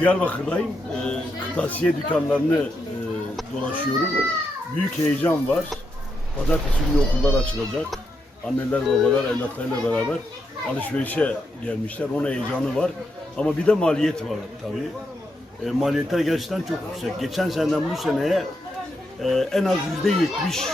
Diyarbakır'dayım. Ee, kırtasiye dükkanlarını e, dolaşıyorum. Büyük heyecan var. Pazartesi günü okullar açılacak. Anneler babalar evlatlarıyla beraber alışverişe gelmişler. Onun heyecanı var. Ama bir de maliyet var tabii. E, maliyetler gerçekten çok yüksek. Geçen seneden bu seneye e, en az yüzde yetmiş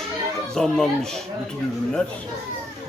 zamlanmış bütün ürünler.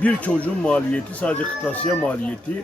Bir çocuğun maliyeti sadece kırtasiye maliyeti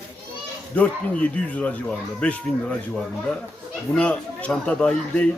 4700 lira civarında, 5000 lira civarında. Buna çanta dahil değil,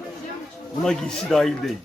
buna giysi dahil değil.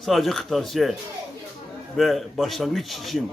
Sadece kırtasiye ve başlangıç için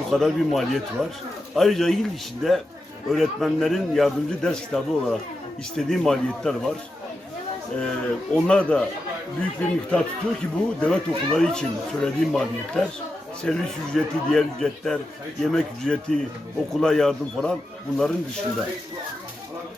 bu kadar bir maliyet var. Ayrıca yıl içinde öğretmenlerin yardımcı ders kitabı olarak istediği maliyetler var. Ee, onlar da büyük bir miktar tutuyor ki bu devlet okulları için söylediğim maliyetler. Servis ücreti, diğer ücretler, yemek ücreti, okula yardım falan bunların dışında.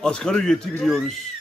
Asgari ücreti biliyoruz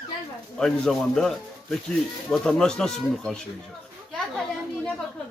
aynı zamanda. Peki vatandaş nasıl bunu karşılayacak? Gel kalemliğine bakalım.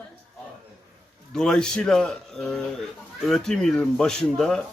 Dolayısıyla e, öğretim yılının başında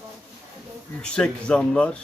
yüksek zamlar,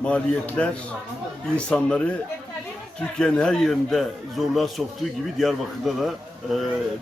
maliyetler insanları Türkiye'nin her yerinde zorluğa soktuğu gibi Diyarbakır'da da e,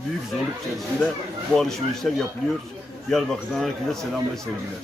büyük zorluk içerisinde bu alışverişler yapılıyor. Diyarbakır'dan herkese selam ve sevgiler.